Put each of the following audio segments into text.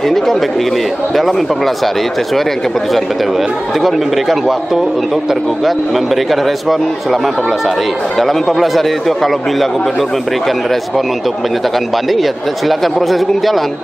ini kan begini, dalam 14 hari sesuai dengan keputusan PT UN, itu kan memberikan waktu untuk tergugat memberikan respon selama 14 hari. Dalam 14 hari itu kalau bila gubernur memberikan respon untuk menyatakan banding, ya silakan proses hukum jalan.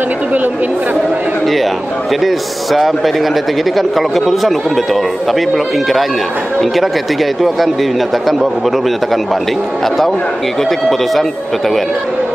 Keputusan itu belum inkrah, Pak ya? Iya, jadi sampai dengan detik ini kan kalau keputusan hukum betul, tapi belum ingkirannya. Ingkira ketiga itu akan dinyatakan bahwa gubernur menyatakan banding atau mengikuti keputusan PT UN.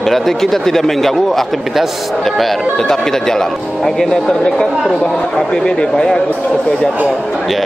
Berarti kita tidak mengganggu aktivitas DPR, tetap kita jalan. Agenda terdekat perubahan APBD Pak ya sesuai jadwal. Ya,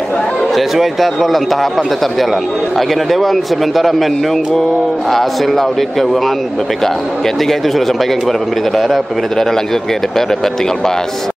sesuai jadwal dan tahapan tetap jalan. Agenda Dewan sementara menunggu hasil audit keuangan BPK. Ketiga itu sudah sampaikan kepada pemerintah daerah, pemerintah daerah lanjut ke DPR, DPR tinggal bahas.